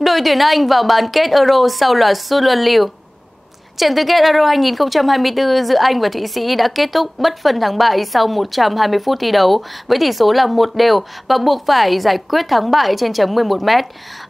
Đội tuyển Anh vào bán kết Euro sau loạt sút luân lưu. Trận tứ kết Euro 2024 giữa Anh và Thụy Sĩ đã kết thúc bất phân thắng bại sau 120 phút thi đấu với tỷ số là một đều và buộc phải giải quyết thắng bại trên chấm 11 m.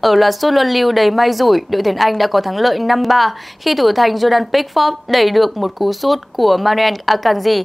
Ở loạt sút luân lưu đầy may rủi, đội tuyển Anh đã có thắng lợi 5-3 khi thủ thành Jordan Pickford đẩy được một cú sút của Manuel Akanji.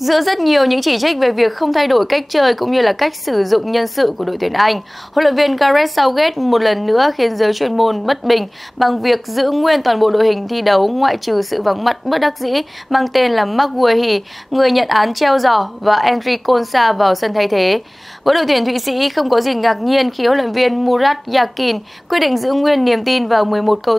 Giữa rất nhiều những chỉ trích về việc không thay đổi cách chơi cũng như là cách sử dụng nhân sự của đội tuyển Anh, huấn luyện viên Gareth Southgate một lần nữa khiến giới chuyên môn bất bình bằng việc giữ nguyên toàn bộ đội hình thi đấu ngoại trừ sự vắng mặt bất đắc dĩ mang tên là Mark Guehi, người nhận án treo giò và Henry Konsa vào sân thay thế. Với đội tuyển Thụy Sĩ không có gì ngạc nhiên khi huấn luyện viên Murat Yakin quyết định giữ nguyên niềm tin vào 11 cầu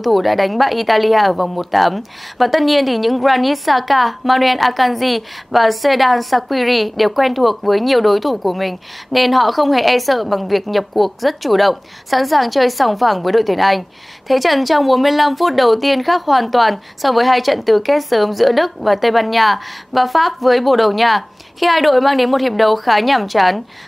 thủ đã đánh bại Italia ở vòng 1-8. Và tất nhiên thì những Granit Xhaka, Manuel Akanji và Zedan Sakiri đều quen thuộc với nhiều đối thủ của mình nên họ không hề e sợ bằng việc nhập cuộc rất chủ động, sẵn sàng chơi sòng phẳng với đội tuyển Anh. Thế trận trong 45 phút đầu tiên khác hoàn toàn so với hai trận tứ kết sớm giữa Đức và Tây Ban Nha và Pháp với Bồ Đào Nha khi hai đội mang đến một hiệp đấu khá nhàm chán,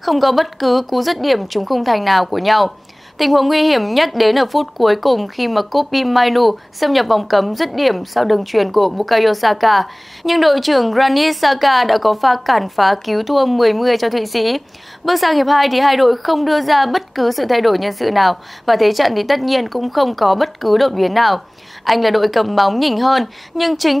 không có bất cứ cú dứt điểm trúng khung thành nào của nhau. Tình huống nguy hiểm nhất đến ở phút cuối cùng khi mà Kopi Mainu xâm nhập vòng cấm dứt điểm sau đường truyền của Bukayo Saka. Nhưng đội trưởng Granit Saka đã có pha cản phá cứu thua 10-10 cho Thụy Sĩ. Bước sang hiệp 2 thì hai đội không đưa ra bất cứ sự thay đổi nhân sự nào và thế trận thì tất nhiên cũng không có bất cứ đột biến nào. Anh là đội cầm bóng nhỉnh hơn, nhưng chính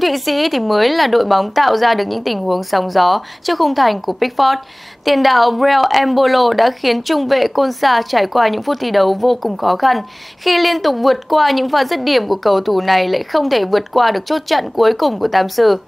Thụy Sĩ thì mới là đội bóng tạo ra được những tình huống sóng gió trước khung thành của Pickford. Tiền đạo Brel Embolo đã khiến trung vệ Konsa trải qua những phút thi đấu vô cùng khó khăn khi liên tục vượt qua những pha dứt điểm của cầu thủ này lại không thể vượt qua được chốt trận cuối cùng của Tam Sư.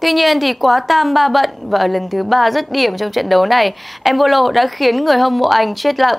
Tuy nhiên thì quá tam ba bận và ở lần thứ ba dứt điểm trong trận đấu này, Embolo đã khiến người hâm mộ Anh chết lặng.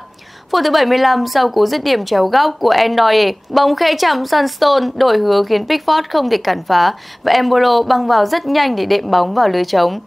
Phút thứ 75 sau cú dứt điểm chéo góc của Endoye, bóng khẽ chạm Sunstone đổi hướng khiến Pickford không thể cản phá và Embolo băng vào rất nhanh để đệm bóng vào lưới trống.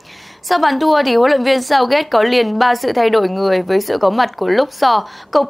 Sau bàn thua thì huấn luyện viên Southgate có liền 3 sự thay đổi người với sự có mặt của Luxor,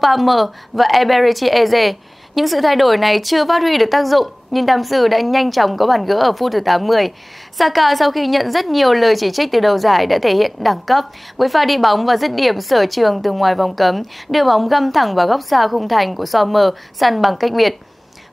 Palmer và Eberichi Eze. Những sự thay đổi này chưa phát huy được tác dụng, nhưng Tam Sư đã nhanh chóng có bàn gỡ ở phút thứ 80. Saka sau khi nhận rất nhiều lời chỉ trích từ đầu giải đã thể hiện đẳng cấp với pha đi bóng và dứt điểm sở trường từ ngoài vòng cấm, đưa bóng găm thẳng vào góc xa khung thành của Sommer săn bằng cách biệt.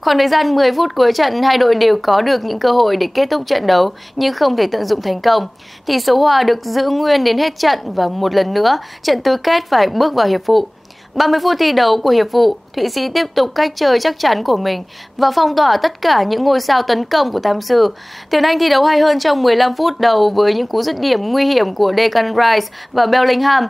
Khoảng thời gian 10 phút cuối trận, hai đội đều có được những cơ hội để kết thúc trận đấu nhưng không thể tận dụng thành công. Tỷ số hòa được giữ nguyên đến hết trận và một lần nữa, trận tứ kết phải bước vào hiệp phụ. 30 phút thi đấu của hiệp vụ, Thụy Sĩ tiếp tục cách chơi chắc chắn của mình và phong tỏa tất cả những ngôi sao tấn công của Tam Sư. Tuyển Anh thi đấu hay hơn trong 15 phút đầu với những cú dứt điểm nguy hiểm của Declan Rice và Bellingham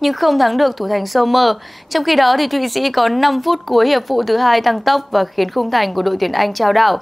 nhưng không thắng được thủ thành Sommer. Trong khi đó thì Thụy Sĩ có 5 phút cuối hiệp phụ thứ hai tăng tốc và khiến khung thành của đội tuyển Anh trao đảo.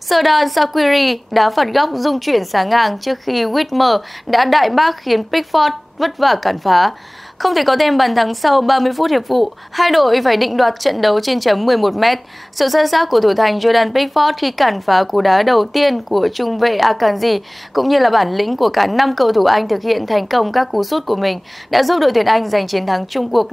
Serdan Sakiri đá phạt góc dung chuyển sáng ngang trước khi Whitmer đã đại bác khiến Pickford vất vả cản phá. Không thể có thêm bàn thắng sau 30 phút hiệp phụ, hai đội phải định đoạt trận đấu trên chấm 11m. Sự xuất sắc của thủ thành Jordan Pickford khi cản phá cú đá đầu tiên của trung vệ Akanji cũng như là bản lĩnh của cả năm cầu thủ Anh thực hiện thành công các cú sút của mình đã giúp đội tuyển Anh giành chiến thắng chung cuộc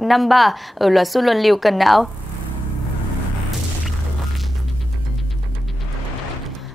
5-3 ở loạt sút luân lưu cần não.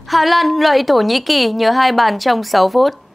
Hà Lan loại Thổ Nhĩ Kỳ nhờ hai bàn trong 6 phút.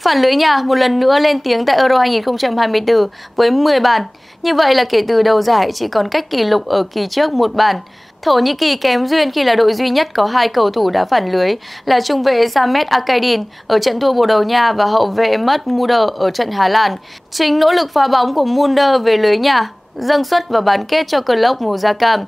Phản lưới nhà một lần nữa lên tiếng tại Euro 2024 với 10 bàn. Như vậy là kể từ đầu giải, chỉ còn cách kỷ lục ở kỳ trước một bàn. Thổ Nhĩ Kỳ kém duyên khi là đội duy nhất có hai cầu thủ đá phản lưới là trung vệ Samet Akaydin ở trận thua Bồ Đào Nha và hậu vệ Mất Muder ở trận Hà Lan. Chính nỗ lực phá bóng của Munder về lưới nhà, dâng suất và bán kết cho cơn lốc màu da cam.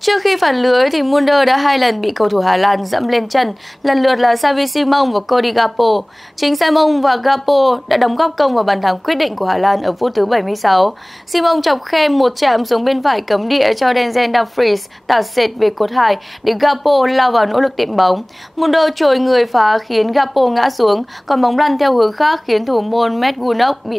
Trước khi phản lưới thì Munder đã hai lần bị cầu thủ Hà Lan dẫm lên chân, lần lượt là Xavi Simon và Cody Gapo. Chính Simon và Gapo đã đóng góp công vào bàn thắng quyết định của Hà Lan ở phút thứ 76. Simon chọc khe một chạm xuống bên phải cấm địa cho Denzel Dumfries tạt sệt về cột hai để Gapo lao vào nỗ lực tiệm bóng. Munder trồi người phá khiến Gapo ngã xuống, còn bóng lăn theo hướng khác khiến thủ môn Matt Gunnock bị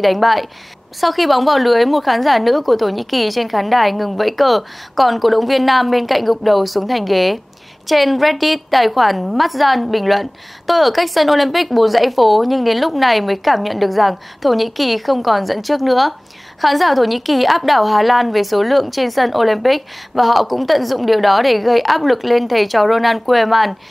đánh bại. Sau khi bóng vào lưới, một khán giả nữ của Thổ Nhĩ Kỳ trên khán đài ngừng vẫy cờ, còn cổ động viên nam bên cạnh gục đầu xuống thành ghế. Trên Reddit, tài khoản Matzan bình luận, tôi ở cách sân Olympic bốn dãy phố nhưng đến lúc này mới cảm nhận được rằng Thổ Nhĩ Kỳ không còn dẫn trước nữa. Khán giả Thổ Nhĩ Kỳ áp đảo Hà Lan về số lượng trên sân Olympic và họ cũng tận dụng điều đó để gây áp lực lên thầy trò Ronald Koeman.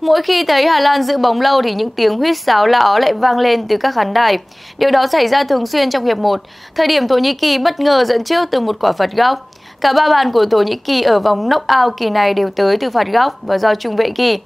Mỗi khi thấy Hà Lan giữ bóng lâu thì những tiếng huýt sáo la ó lại vang lên từ các khán đài. Điều đó xảy ra thường xuyên trong hiệp 1, thời điểm Thổ Nhĩ Kỳ bất ngờ dẫn trước từ một quả phạt góc. Cả ba bàn của Thổ Nhĩ Kỳ ở vòng knock-out kỳ này đều tới từ phạt góc và do trung vệ kỳ.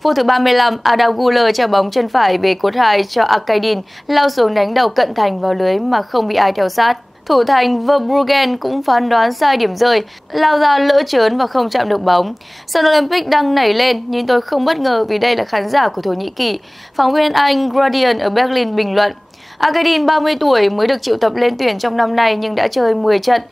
Phút thứ 35, Adam Guller treo bóng chân phải về cột hai cho Arkadin lao xuống đánh đầu cận thành vào lưới mà không bị ai theo sát. Thủ thành Verbruggen cũng phán đoán sai điểm rơi, lao ra lỡ chớn và không chạm được bóng. Sân Olympic đang nảy lên nhưng tôi không bất ngờ vì đây là khán giả của Thổ Nhĩ Kỳ. Phóng viên Anh Guardian ở Berlin bình luận. Agadin 30 tuổi mới được triệu tập lên tuyển trong năm nay nhưng đã chơi 10 trận.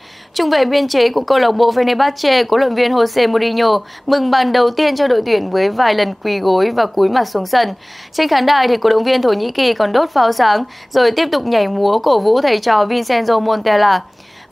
Trung vệ biên chế của câu lạc bộ Fenerbahce, cố luyện viên Jose Mourinho mừng bàn đầu tiên cho đội tuyển với vài lần quỳ gối và cúi mặt xuống sân. Trên khán đài thì cổ động viên Thổ Nhĩ Kỳ còn đốt pháo sáng rồi tiếp tục nhảy múa cổ vũ thầy trò Vincenzo Montella.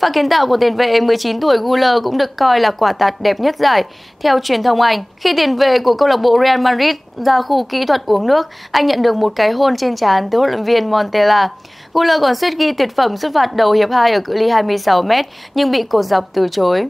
Pha kiến tạo của tiền vệ 19 tuổi Guller cũng được coi là quả tạt đẹp nhất giải. Theo truyền thông Anh, khi tiền vệ của câu lạc bộ Real Madrid ra khu kỹ thuật uống nước, anh nhận được một cái hôn trên trán từ huấn luyện viên Montella. Guller còn suýt ghi tuyệt phẩm xuất phạt đầu hiệp 2 ở cự ly 26m nhưng bị cột dọc từ chối.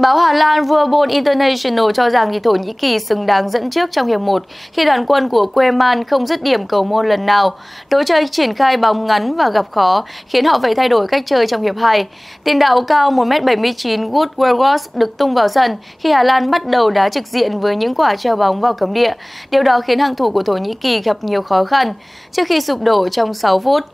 Báo Hà Lan Verbal International cho rằng thì Thổ Nhĩ Kỳ xứng đáng dẫn trước trong hiệp 1 khi đoàn quân của Queman không dứt điểm cầu môn lần nào. Đối chơi triển khai bóng ngắn và gặp khó khiến họ phải thay đổi cách chơi trong hiệp 2. Tiền đạo cao 1m79 Wood Weghorst được tung vào sân khi Hà Lan bắt đầu đá trực diện với những quả treo bóng vào cấm địa. Điều đó khiến hàng thủ của Thổ Nhĩ Kỳ gặp nhiều khó khăn trước khi sụp đổ trong 6 phút.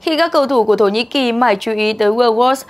Khi các cầu thủ của Thổ Nhĩ Kỳ mải chú ý tới Weghorst,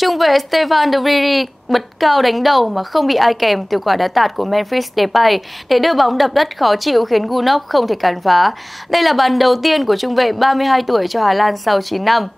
Trung vệ Stefan de Vrij bật cao đánh đầu mà không bị ai kèm từ quả đá tạt của Memphis Depay để đưa bóng đập đất khó chịu khiến Gunok không thể cản phá. Đây là bàn đầu tiên của trung vệ 32 tuổi cho Hà Lan sau 9 năm.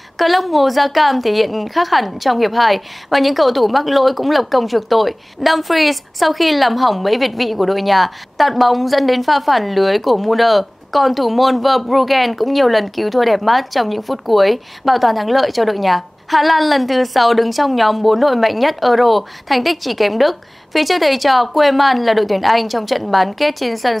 Cờ lốc màu da cam thể hiện khác hẳn trong hiệp 2 và những cầu thủ mắc lỗi cũng lập công chuộc tội. Dumfries sau khi làm hỏng bẫy việt vị của đội nhà, tạt bóng dẫn đến pha phản lưới của Muller. Còn thủ môn Verbruggen cũng nhiều lần cứu thua đẹp mắt trong những phút cuối, bảo toàn thắng lợi cho đội nhà. Hà Lan lần thứ 6 đứng trong nhóm 4 đội mạnh nhất Euro, thành tích chỉ kém Đức. Phía trước thầy trò Queman là đội tuyển Anh trong trận bán kết trên sân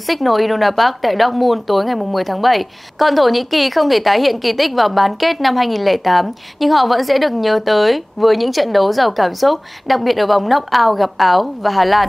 Signal Iduna Park tại Dortmund tối ngày 10 tháng 7. Còn Thổ Nhĩ Kỳ không thể tái hiện kỳ tích vào bán kết năm 2008, nhưng họ vẫn sẽ được nhớ tới với những trận đấu giàu cảm xúc, đặc biệt ở vòng knock-out gặp Áo và Hà Lan.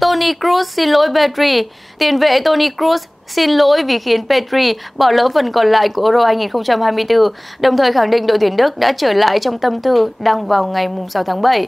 Tony Cruz xin lỗi Petri. Tiền vệ Tony Cruz xin lỗi vì khiến Petri bỏ lỡ phần còn lại của Euro 2024, đồng thời khẳng định đội tuyển Đức đã trở lại trong tâm thư đăng vào ngày 6 tháng 7.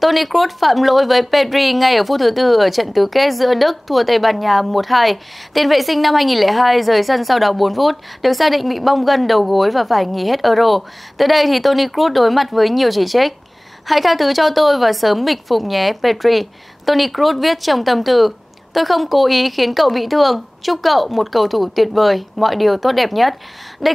Toni Kroos phạm lỗi với Petri ngay ở phút thứ tư ở trận tứ kết giữa Đức thua Tây Ban Nha 1-2. Tiền vệ sinh năm 2002 rời sân sau đó 4 phút, được xác định bị bong gân đầu gối và phải nghỉ hết Euro. Từ đây thì Toni Kroos đối mặt với nhiều chỉ trích. Hãy tha thứ cho tôi và sớm bịch phục nhé, Petri. Toni Kroos viết trong tâm thư. Tôi không cố ý khiến cậu bị thương, chúc cậu một cầu thủ tuyệt vời, mọi điều tốt đẹp nhất. Đây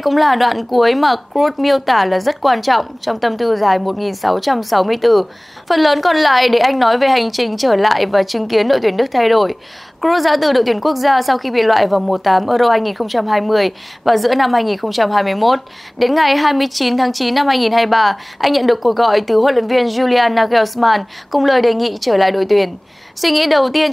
cũng là đoạn cuối mà Cruz miêu tả là rất quan trọng trong tâm thư dài 1660 từ. Phần lớn còn lại để anh nói về hành trình trở lại và chứng kiến đội tuyển Đức thay đổi. Cruz đã từ đội tuyển quốc gia sau khi bị loại vào mùa 8 Euro 2020 và giữa năm 2021. Đến ngày 29 tháng 9 năm 2023, anh nhận được cuộc gọi từ huấn luyện viên Julian Nagelsmann cùng lời đề nghị trở lại đội tuyển. Suy nghĩ đầu tiên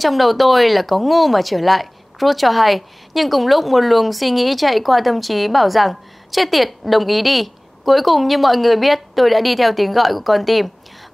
trong đầu tôi là có ngu mà trở lại. Cruz cho hay, nhưng cùng lúc một luồng suy nghĩ chạy qua tâm trí bảo rằng chết tiệt, đồng ý đi. Cuối cùng như mọi người biết, tôi đã đi theo tiếng gọi của con tim.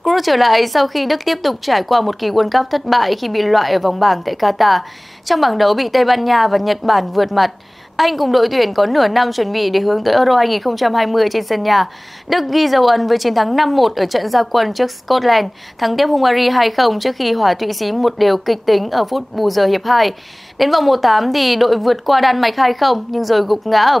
Cruz trở lại sau khi Đức tiếp tục trải qua một kỳ World Cup thất bại khi bị loại ở vòng bảng tại Qatar. Trong bảng đấu bị Tây Ban Nha và Nhật Bản vượt mặt. Anh cùng đội tuyển có nửa năm chuẩn bị để hướng tới Euro 2020 trên sân nhà. Đức ghi dấu ấn với chiến thắng 5-1 ở trận gia quân trước Scotland, thắng tiếp Hungary 2-0 trước khi hỏa Thụy Sĩ một đều kịch tính ở phút bù giờ hiệp 2. Đến vòng 1-8 thì đội vượt qua Đan Mạch 2-0 nhưng rồi gục ngã ở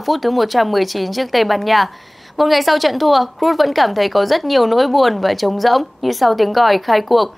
phút thứ 119 trước Tây Ban Nha. Một ngày sau trận thua, Cruz vẫn cảm thấy có rất nhiều nỗi buồn và trống rỗng như sau tiếng còi khai cuộc.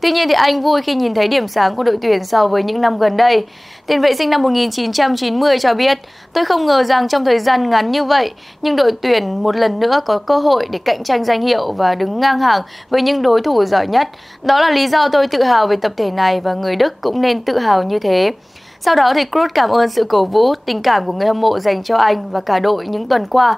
Tuy nhiên thì anh vui khi nhìn thấy điểm sáng của đội tuyển so với những năm gần đây. Tiền vệ sinh năm 1990 cho biết, tôi không ngờ rằng trong thời gian ngắn như vậy, nhưng đội tuyển một lần nữa có cơ hội để cạnh tranh danh hiệu và đứng ngang hàng với những đối thủ giỏi nhất. Đó là lý do tôi tự hào về tập thể này và người Đức cũng nên tự hào như thế. Sau đó thì Cruz cảm ơn sự cổ vũ, tình cảm của người hâm mộ dành cho anh và cả đội những tuần qua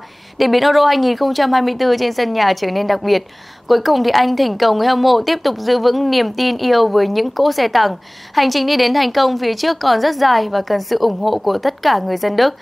để biến Euro 2024 trên sân nhà trở nên đặc biệt. Cuối cùng thì anh thỉnh cầu người hâm mộ tiếp tục giữ vững niềm tin yêu với những cỗ xe tăng. Hành trình đi đến thành công phía trước còn rất dài và cần sự ủng hộ của tất cả người dân Đức.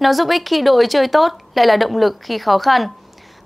Nó giúp ích khi đội chơi tốt, lại là động lực khi khó khăn.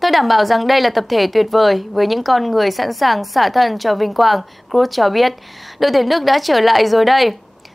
Tôi đảm bảo rằng đây là tập thể tuyệt vời với những con người sẵn sàng xả thân cho vinh quang, Cruz cho biết. Đội tuyển Đức đã trở lại rồi đây.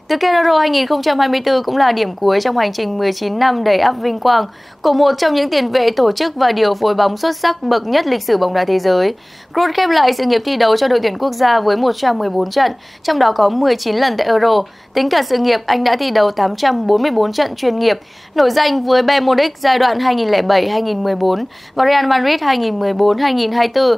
Tứ kết Euro 2024 cũng là điểm cuối trong hành trình 19 năm đầy áp vinh quang của một trong những tiền vệ tổ chức và điều phối bóng xuất sắc bậc nhất lịch sử bóng đá thế giới. Kroos khép lại sự nghiệp thi đấu cho đội tuyển quốc gia với 114 trận, trong đó có 19 lần tại Euro. Tính cả sự nghiệp, anh đã thi đấu 844 trận chuyên nghiệp, nổi danh với Bayern Munich giai đoạn 2007-2014 và Real Madrid 2014-2024.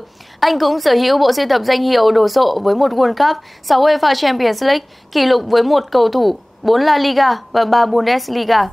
Anh cũng sở hữu bộ sưu tập danh hiệu đồ sộ với một World Cup, 6 UEFA Champions League, kỷ lục với một cầu thủ, 4 La Liga và 3 Bundesliga.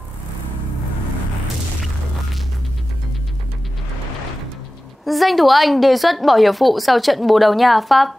Danh thủ Anh đề xuất bỏ hiệp phụ sau trận Bồ Đào Nha Pháp.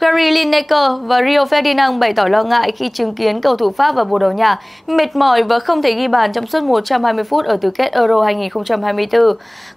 Gary Lineker và Rio Ferdinand bày tỏ lo ngại khi chứng kiến cầu thủ Pháp và Bồ Đào Nha mệt mỏi và không thể ghi bàn trong suốt 120 phút ở tứ kết Euro 2024.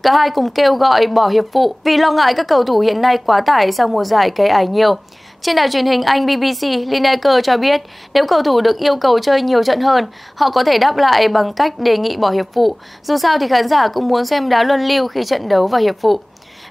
Cả hai cùng kêu gọi bỏ hiệp phụ vì lo ngại các cầu thủ hiện nay quá tải sau mùa giải cây ải nhiều. Trên đài truyền hình Anh BBC, Lineker cho biết nếu cầu thủ được yêu cầu chơi nhiều trận hơn, họ có thể đáp lại bằng cách đề nghị bỏ hiệp phụ. Dù sao thì khán giả cũng muốn xem đá luân lưu khi trận đấu và hiệp phụ.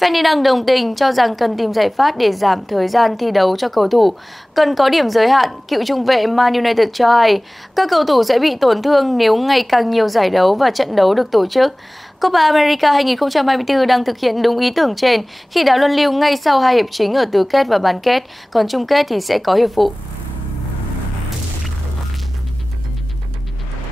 Ferdinand đồng tình cho rằng cần tìm giải pháp để giảm thời gian thi đấu cho cầu thủ. Cần có điểm giới hạn, cựu trung vệ Man United cho hay, các cầu thủ sẽ bị tổn thương nếu ngày càng nhiều giải đấu và trận đấu được tổ chức. Copa America 2024 đang thực hiện đúng ý tưởng trên khi đá luân lưu ngay sau hai hiệp chính ở tứ kết và bán kết, còn chung kết thì sẽ có hiệp phụ.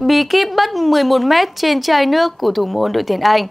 Bí kíp bắt 11m trên chai nước của thủ môn đội tuyển Anh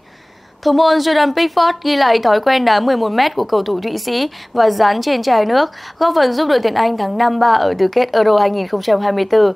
Thủ môn Jordan Pickford ghi lại thói quen đá 11m của cầu thủ Thụy Sĩ và dán trên chai nước, góp phần giúp đội tuyển Anh thắng 5-3 ở tứ kết Euro 2024.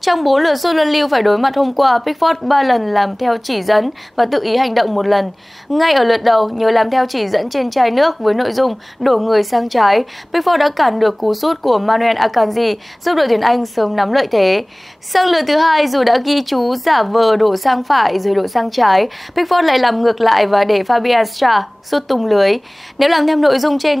Trong 4 lượt sút luân lưu phải đối mặt hôm qua, Pickford 3 lần làm theo chỉ dẫn và tự ý hành động một lần. Ngay ở lượt đầu, nhờ làm theo chỉ dẫn trên chai nước với nội dung đổ người sang trái, Pickford đã cản được cú sút của Manuel Akanji, giúp đội tuyển Anh sớm nắm lợi thế. Sang lượt thứ hai, dù đã ghi chú giả vờ đổ sang phải rồi đổ sang trái, Pickford lại làm ngược lại và để Fabian Stra sút tung lưới. Nếu làm theo nội dung trên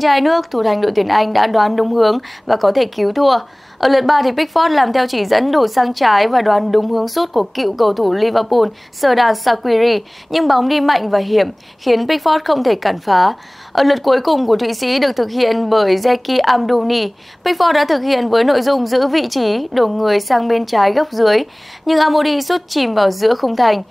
chai nước, thủ thành đội tuyển Anh đã đoán đúng hướng và có thể cứu thua. Ở lượt 3 thì Pickford làm theo chỉ dẫn đổ sang trái và đoán đúng hướng sút của cựu cầu thủ Liverpool Serdan Sakiri, nhưng bóng đi mạnh và hiểm khiến Pickford không thể cản phá. Ở lượt cuối cùng của Thụy Sĩ được thực hiện bởi Zeki Amdouni, Pickford đã thực hiện với nội dung giữ vị trí, đổ người sang bên trái góc dưới, nhưng Amodi sút chìm vào giữa không thành.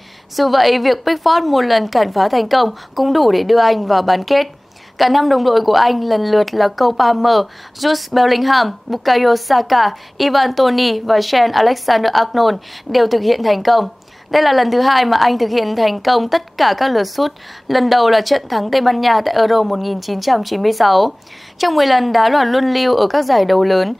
Dù vậy, việc Pickford một lần cản phá thành công cũng đủ để đưa anh vào bán kết. Cả năm đồng đội của anh lần lượt là Cole Palmer, Jude Bellingham, Bukayo Saka, Ivan Toni và Shane Alexander-Arnold đều thực hiện thành công. Đây là lần thứ hai mà anh thực hiện thành công tất cả các lượt sút. Lần đầu là trận thắng Tây Ban Nha tại Euro 1996. Trong 10 lần đá loạt luân lưu ở các giải đấu lớn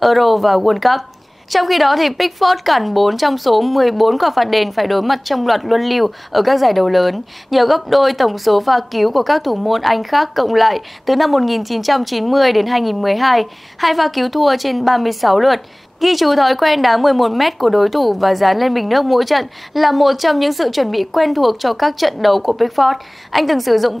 Euro và World Cup, trong khi đó thì Pickford cản 4 trong số 14 quả phạt đền phải đối mặt trong loạt luân lưu ở các giải đấu lớn, nhờ gấp đôi tổng số pha cứu của các thủ môn Anh khác cộng lại từ năm 1990 đến 2012, hai pha cứu thua trên 36 lượt. Ghi chú thói quen đá 11m của đối thủ và dán lên bình nước mỗi trận là một trong những sự chuẩn bị quen thuộc cho các trận đấu của Pickford. Anh từng sử dụng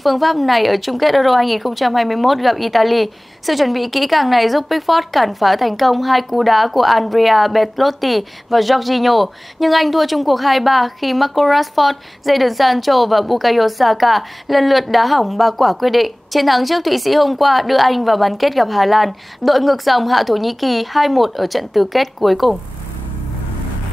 phương pháp này ở chung kết Euro 2021 gặp Italy. Sự chuẩn bị kỹ càng này giúp Pickford cản phá thành công hai cú đá của Andrea Belotti và Jorginho, nhưng anh thua chung cuộc 2-3 khi Marco Rashford, Jadon Sancho và Bukayo Saka lần lượt đá hỏng ba quả quyết định. Chiến thắng trước Thụy Sĩ hôm qua đưa Anh vào bán kết gặp Hà Lan, đội ngược dòng hạ Thổ Nhĩ Kỳ 2-1 ở trận tứ kết cuối cùng.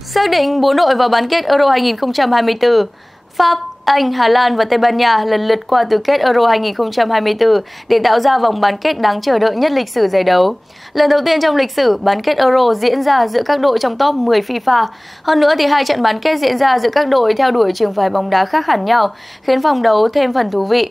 Xác định bốn đội vào bán kết Euro 2024, Pháp, anh, Hà Lan và Tây Ban Nha lần lượt qua tứ kết Euro 2024 để tạo ra vòng bán kết đáng chờ đợi nhất lịch sử giải đấu. Lần đầu tiên trong lịch sử, bán kết Euro diễn ra giữa các đội trong top 10 FIFA. Hơn nữa thì hai trận bán kết diễn ra giữa các đội theo đuổi trường phái bóng đá khác hẳn nhau, khiến vòng đấu thêm phần thú vị.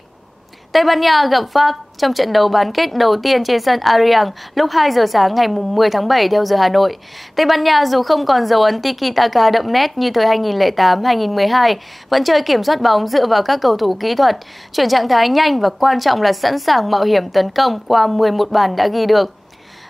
Tây Ban Nha gặp Pháp trong trận đấu bán kết đầu tiên trên sân Ariang lúc 2 giờ sáng ngày 10 tháng 7 theo giờ Hà Nội. Tây Ban Nha dù không còn dấu ấn tiki-taka đậm nét như thời 2008-2012, vẫn chơi kiểm soát bóng dựa vào các cầu thủ kỹ thuật, chuyển trạng thái nhanh và quan trọng là sẵn sàng mạo hiểm tấn công qua 11 bàn đã ghi được.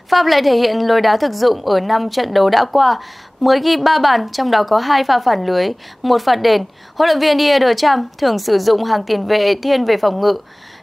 Pháp lại thể hiện lối đá thực dụng ở 5 trận đấu đã qua, mới ghi 3 bàn, trong đó có 2 pha phản lưới, một phạt đền. Huấn luyện viên Didier Deschamps thường sử dụng hàng tiền vệ thiên về phòng ngự.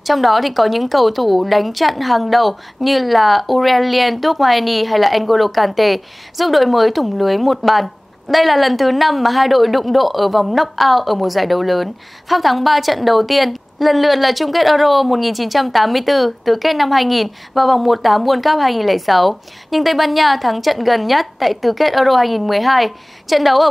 Trong đó thì có những cầu thủ đánh chặn hàng đầu như là Aurelien Tchouameni hay là N'Golo Kante, giúp đội mới thủng lưới một bàn. Đây là lần thứ 5 mà hai đội đụng độ ở vòng knock-out ở một giải đấu lớn. Pháp thắng 3 trận đầu tiên lần lượt là chung kết Euro 1984, tứ kết năm 2000 và vòng 1/8 World Cup 2006. Nhưng Tây Ban Nha thắng trận gần nhất tại tứ kết Euro 2012. Trận đấu ở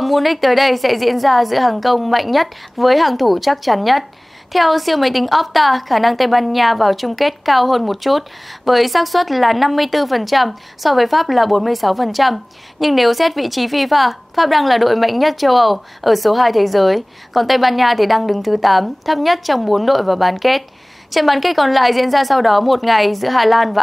Munich tới đây sẽ diễn ra giữa hàng công mạnh nhất với hàng thủ chắc chắn nhất. Theo siêu máy tính Opta, khả năng Tây Ban Nha vào chung kết cao hơn một chút, với xác suất là 54% so với Pháp là 46%. Nhưng nếu xét vị trí FIFA, Pháp đang là đội mạnh nhất châu Âu ở số 2 thế giới, còn Tây Ban Nha thì đang đứng thứ 8, thấp nhất trong 4 đội vào bán kết. Trận bán kết còn lại diễn ra sau đó một ngày giữa Hà Lan và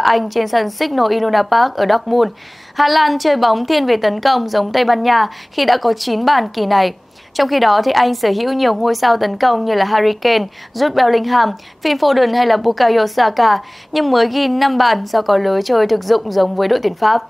Anh trên sân Signal Iduna Park ở Dortmund. Hà Lan chơi bóng thiên về tấn công giống Tây Ban Nha khi đã có 9 bàn kỳ này. Trong khi đó, thì Anh sở hữu nhiều ngôi sao tấn công như là Harry Kane, Jude Bellingham, Phil Foden hay là Bukayo Saka, nhưng mới ghi 5 bàn do có lối chơi thực dụng giống với đội tuyển Pháp.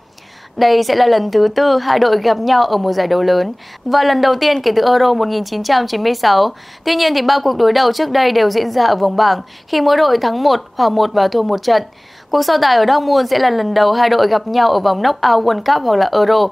Đây sẽ là lần thứ tư hai đội gặp nhau ở một giải đấu lớn và lần đầu tiên kể từ Euro 1996. Tuy nhiên thì ba cuộc đối đầu trước đây đều diễn ra ở vòng bảng khi mỗi đội thắng 1, hòa 1 và thua một trận. Cuộc so tài ở Dortmund sẽ là lần đầu hai đội gặp nhau ở vòng knock-out World Cup hoặc là Euro.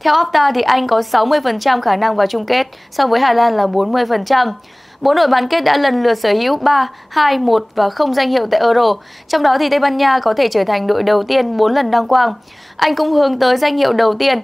Theo Opta thì Anh có 60% khả năng vào chung kết, so với Hà Lan là 40%. Bốn đội bán kết đã lần lượt sở hữu 3, 2, 1 và không danh hiệu tại Euro. Trong đó thì Tây Ban Nha có thể trở thành đội đầu tiên 4 lần đăng quang. Anh cũng hướng tới danh hiệu đầu tiên,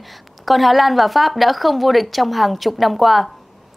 còn Hà Lan và Pháp đã không vô địch trong hàng chục năm qua.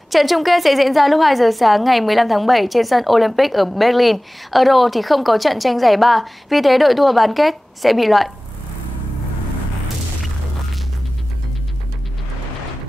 Trận chung kết sẽ diễn ra lúc 2 giờ sáng ngày 15 tháng 7 trên sân Olympic ở Berlin. Euro thì không có trận tranh giải ba, vì thế đội thua bán kết sẽ bị loại.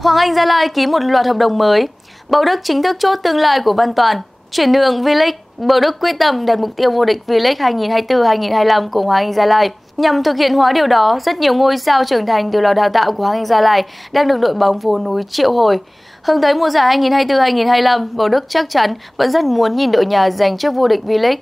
Hoàng Anh Gia Lai ký một loạt hợp đồng mới. Bảo Đức chính thức chốt tương lai của Văn Toàn. Chuyển đường V-League, Bảo Đức quyết tâm đặt mục tiêu vô địch V-League 2024-2025 của Hoàng Anh Gia Lai. Nhằm thực hiện hóa điều đó, rất nhiều ngôi sao trưởng thành từ lò đào tạo của Hoàng Anh Gia Lai đang được đội bóng phố núi triệu hồi. Hướng tới mùa giải 2024-2025, Bảo Đức chắc chắn vẫn rất muốn nhìn đội nhà giành chức vô địch V-League.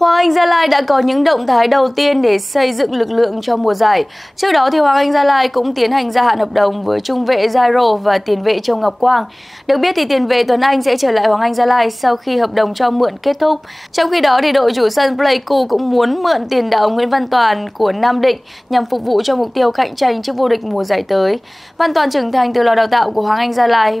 Hoàng Anh Gia Lai đã có những động thái đầu tiên để xây dựng lực lượng cho mùa giải. Trước đó thì Hoàng Anh Gia Lai cũng tiến hành gia hạn hợp đồng với trung vệ Zairo và tiền vệ Châu Ngọc Quang. Được biết thì tiền vệ Tuấn Anh sẽ trở lại Hoàng Anh Gia Lai sau khi hợp đồng cho mượn kết thúc. Trong khi đó thì đội chủ sân Pleiku cũng muốn mượn tiền đạo Nguyễn Văn Toàn của Nam Định nhằm phục vụ cho mục tiêu cạnh tranh trước vô địch mùa giải tới. Văn Toàn trưởng thành từ lò đào tạo của Hoàng Anh Gia Lai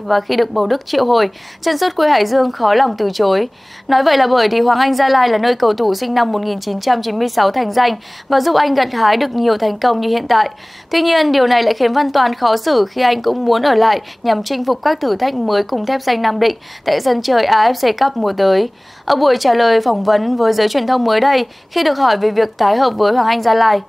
và khi được bầu Đức triệu hồi, chân sút quê Hải Dương khó lòng từ chối. Nói vậy là bởi thì Hoàng Anh Gia Lai là nơi cầu thủ sinh năm 1996 thành danh và giúp anh gặt hái được nhiều thành công như hiện tại. Tuy nhiên, điều này lại khiến Văn Toàn khó xử khi anh cũng muốn ở lại nhằm chinh phục các thử thách mới cùng thép xanh Nam Định tại sân chơi AFC Cup mùa tới. Ở buổi trả lời phỏng vấn với giới truyền thông mới đây, khi được hỏi về việc tái hợp với Hoàng Anh Gia Lai,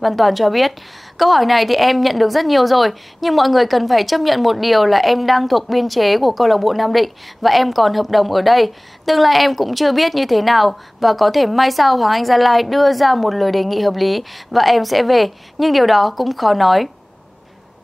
Văn Toàn cho biết Câu hỏi này thì em nhận được rất nhiều rồi, nhưng mọi người cần phải chấp nhận một điều là em đang thuộc biên chế của câu lạc bộ Nam Định và em còn hợp đồng ở đây. Tương lai em cũng chưa biết như thế nào và có thể mai sau Hoàng Anh Gia Lai đưa ra một lời đề nghị hợp lý và em sẽ về, nhưng điều đó cũng khó nói.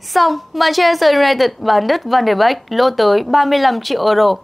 Xong, Manchester United bán đứt Van der Beek lô tới 35 triệu euro.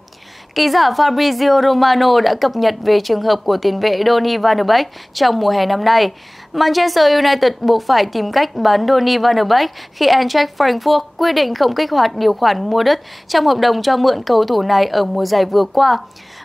Ký giả Fabrizio Romano đã cập nhật về trường hợp của tiền vệ Donny van der Beek trong mùa hè năm nay. Manchester United buộc phải tìm cách bán Donny van der Beek khi Eintracht Frankfurt quyết định không kích hoạt điều khoản mua đất trong hợp đồng cho mượn cầu thủ này ở mùa giải vừa qua.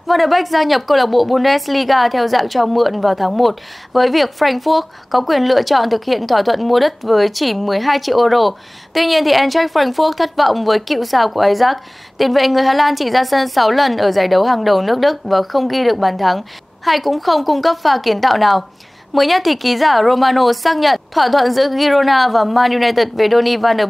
Van der Beek gia nhập câu lạc bộ Bundesliga theo dạng cho mượn vào tháng 1 với việc Frankfurt có quyền lựa chọn thực hiện thỏa thuận mua đất với chỉ 12 triệu euro. Tuy nhiên thì Eintracht Frankfurt thất vọng với cựu sao của Ajax. Tiền vệ người Hà Lan chỉ ra sân 6 lần ở giải đấu hàng đầu nước Đức và không ghi được bàn thắng hay cũng không cung cấp pha kiến tạo nào. Mới nhất thì ký giả Romano xác nhận thỏa thuận giữa Girona và Man United về Donny van der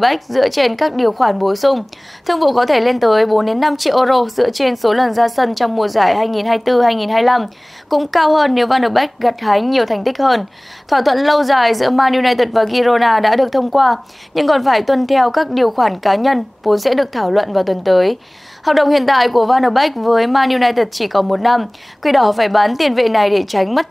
Beek dựa trên các điều khoản bổ sung. Thương vụ có thể lên tới 4 đến 5 triệu euro dựa trên số lần ra sân trong mùa giải 2024-2025, cũng cao hơn nếu van der Beek gặt hái nhiều thành tích hơn. Thỏa thuận lâu dài giữa Man United và Girona đã được thông qua, nhưng còn phải tuân theo các điều khoản cá nhân vốn sẽ được thảo luận vào tuần tới. Hợp đồng hiện tại của Van der Beek với Man United chỉ còn một năm. Quỷ đỏ phải bán tiền vệ này để tránh mất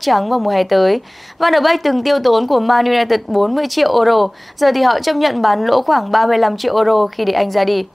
trắng vào mùa hè tới. Van der Beek từng tiêu tốn của Man United 40 triệu euro, giờ thì họ chấp nhận bán lỗ khoảng 35 triệu euro khi để anh ra đi.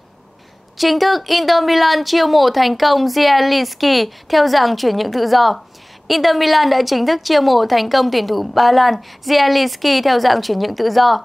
Chính thức, Inter Milan chiêu mộ thành công Zielinski theo dạng chuyển nhượng tự do. Inter Milan đã chính thức chiêu mộ thành công tuyển thủ Ba Lan Zielinski theo dạng chuyển nhượng tự do.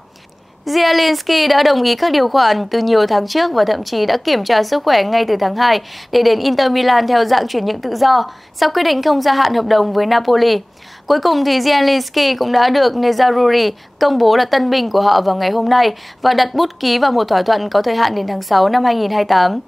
Zielinski đã đồng ý các điều khoản từ nhiều tháng trước và thậm chí đã kiểm tra sức khỏe ngay từ tháng 2 để đến Inter Milan theo dạng chuyển nhượng tự do sau quyết định không gia hạn hợp đồng với Napoli. Cuối cùng thì Zielinski cũng đã được Nezaruri công bố là tân binh của họ vào ngày hôm nay và đặt bút ký vào một thỏa thuận có thời hạn đến tháng 6 năm 2028.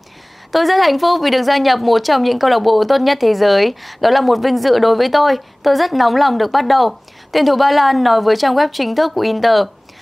Tôi rất hạnh phúc vì được gia nhập một trong những câu lạc bộ tốt nhất thế giới. Đó là một vinh dự đối với tôi. Tôi rất nóng lòng được bắt đầu. Tuyển thủ Ba Lan nói với trang web chính thức của Inter.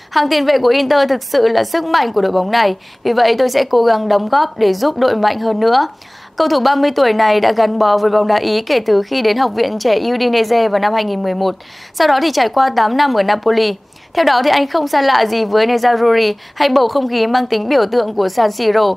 Hàng tiền vệ của Inter thực sự là sức mạnh của đội bóng này, vì vậy tôi sẽ cố gắng đóng góp để giúp đội mạnh hơn nữa. Cầu thủ 30 tuổi này đã gắn bó với bóng đá Ý kể từ khi đến học viện trẻ Udinese vào năm 2011, sau đó thì trải qua 8 năm ở Napoli. Theo đó thì anh không xa lạ gì với Nerazzurri hay bầu không khí mang tính biểu tượng của San Siro.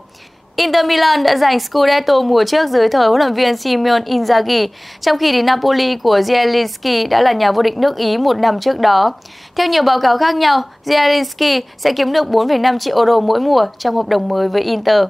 Inter Milan đã giành Scudetto mùa trước dưới thời huấn luyện viên Simone Inzaghi, trong khi thì Napoli của Zielinski đã là nhà vô địch nước Ý một năm trước đó. Theo nhiều báo cáo khác nhau, Zielinski sẽ kiếm được 4,5 triệu euro mỗi mùa trong hợp đồng mới với Inter.